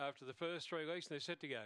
after the first three legs, and they're set to go.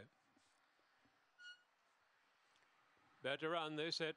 About to run, they're set.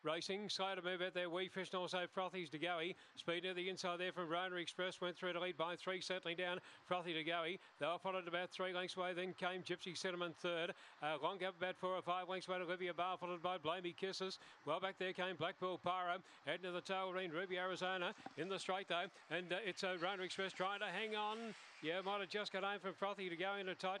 Racing, to move out there. Wee Fish and also Frothy's to Goey. Speed to the inside there from Rona Express. Went through to lead by three, settling down. Frothy to Goey. They were followed about three lengths away. Then came Gypsy Cinnamon third. Uh, long gap about four or five lengths away to Olivia Bar, followed by Blamey Kisses. Well back there came Black Blackpool Pyro. Heading to the tail Ruby Arizona in the straight though. And uh, it's uh, Rona Express trying to hang on. Yeah, might have just got home from Frothy to go in a tight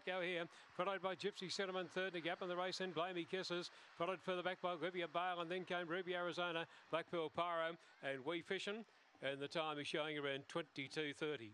go here. Followed by Gypsy Cinnamon third in the gap in the race. And Blamey Kisses. Followed further back by Olivia Bale. And then came Ruby Arizona, Blackpool Pyro, and We Fishing. And the time is showing around 22.30.